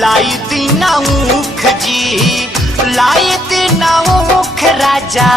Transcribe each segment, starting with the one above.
लाई दीना ऊख जी, लाई दीना ऊख राजा,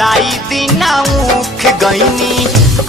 लाई दीना ऊख गईनी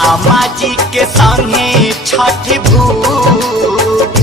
आमा जी के संगे छठ भूख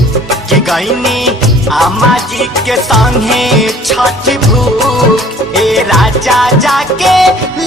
के गईनी आमा जी के संगे छठ भूख ए राजा जाके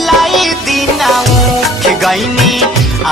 लाई दीना ऊख गईनी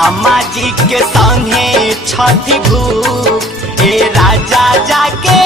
अम्मा जी के संगे छठ भूख ए राजा जाके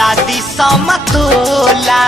लादी समतोला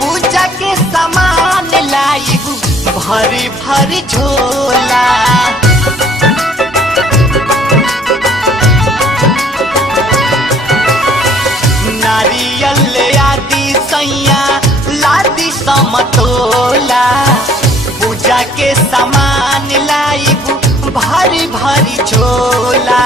पूजा के सामान लाई भरी भरी झोला। नारियल आदि सैया लादी समतोला पूजा के सामान लाइब, भारी भारी झोला।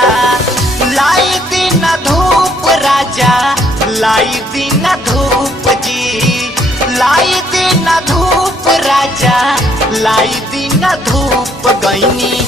लाई दिन धूप जी। लाई दिन धूप राजा। लाई दिन धूप गईनी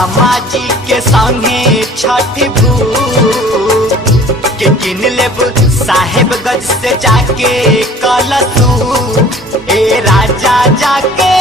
अम्मा जी के संगे छठ भूख। के किन लेब साहेब गज से जाके कलसू। ए राजा जाके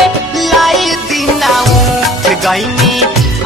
लाई दिना उठ गईनी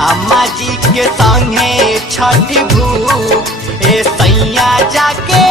अम्मा जी के संगे छठ भूख। ए सैया जाके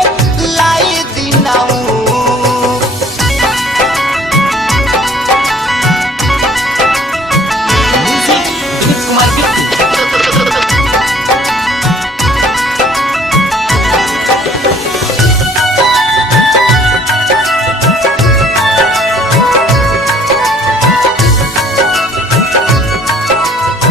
लाई दिना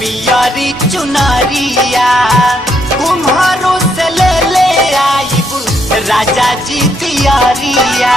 पियरी चुनरिया, कुम्हारों से ले ले आईब राजा जी तियरिया।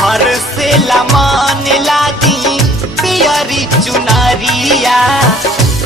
हर से लमान लादी पियरी चुनरिया,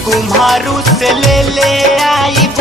कुम्हारू से ले ले आईब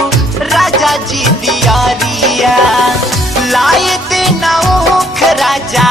राजा जी दियारिया लाई देना ऊख राजा,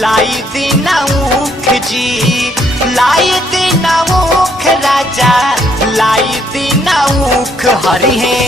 लाई देना ऊख जी। लाई देना ऊख राजा, लाई देना ऊख हरि है।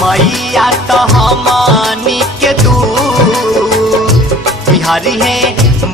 मैया तो हमनी के दूर बिहारी है।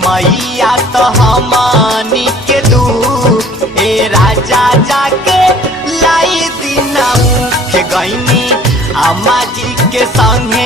मैया तो हमनी के दूर ए राजा जाके लाई दिना के गईनी अम्मा जी के संगे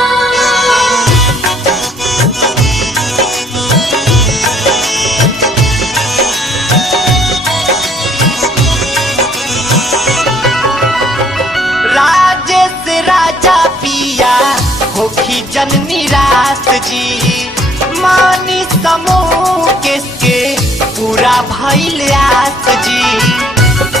निराश जी। मानी समूह के के पूरा भैल आस जी।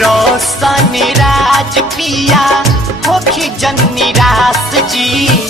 रोशन राज पिया होखी जन निराश जी।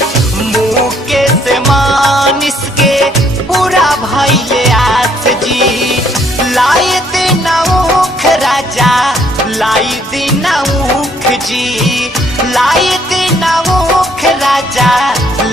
जी। लाई दिन ऊख राजा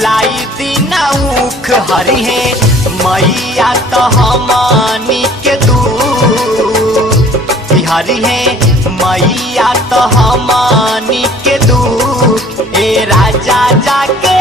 लाई दिन ऊख हरी है। मैया तो हमनी के दू हरी है। मैया तो हमनी के दू ए राजा जाके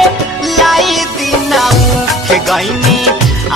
लाई दिन ऊख गईनी।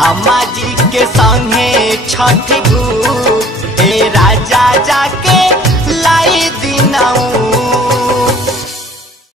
अम्मा जी के संगे छठ गु ए राजा जाके लाई दिन